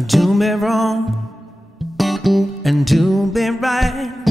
do me wrong and do me right.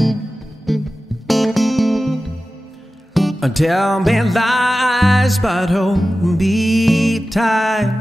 Tell me lies, but hold me tight.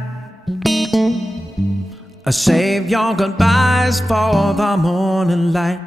I save your goodbyes for the morning light.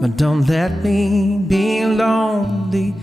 But don't let me be lonely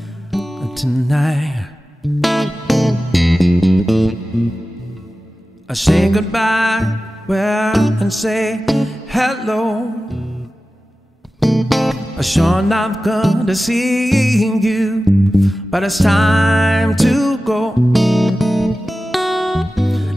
tonight. I say goodbye, well, and say hello. Uh, I'm sure not gonna see you, but it's time to go.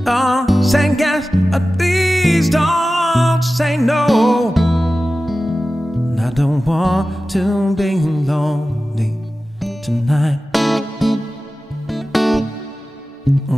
Oh, say yes, uh, please don't say no. I don't want to be lonely tonight.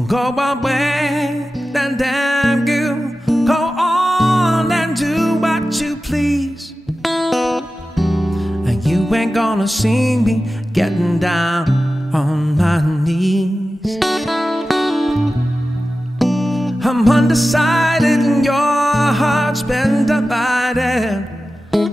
Go away, then damn you. Go on and do what you please. And you ain't gonna see me getting down on my knees. I'm undecided and your heart's been divided.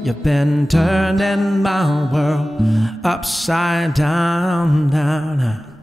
You've been turning my world upside down, down, down.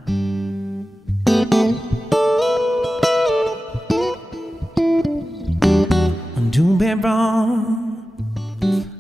Wrong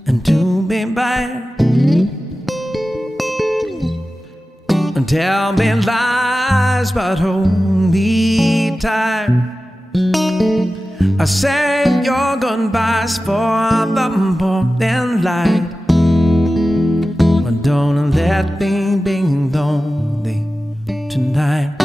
and do me right. And tell me lies, but hold me tight. I save your goodbyes for the morning light. But don't let me be lonely tonight.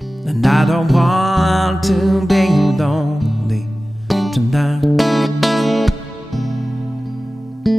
And I don't want to be lonely tonight.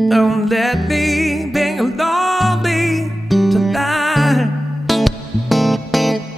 Don't let me be lonely tonight.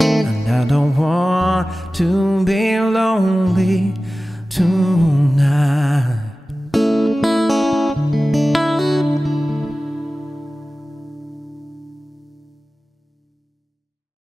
And I don't want to be lonely